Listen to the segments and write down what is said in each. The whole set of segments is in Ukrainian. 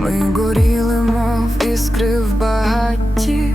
Ми горіли, мов іскри в багаті,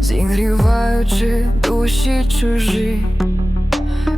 зігріваючи душі чужі.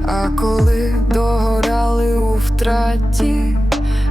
А коли догорали у втраті,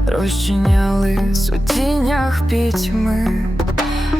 розчинялись у тінях пітьми,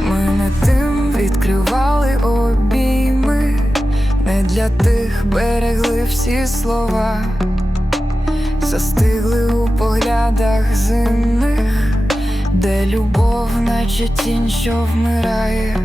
ми не тим відкривали обійми, не для тих берегли всі слова, застигли у поглядах зимних, де любов, наче тінь, що вмирає.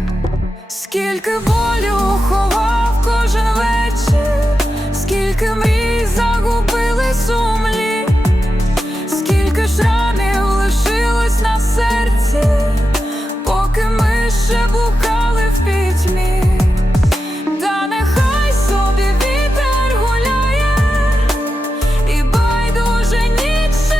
Скільки болю ховав кожен вечір, скільки мрій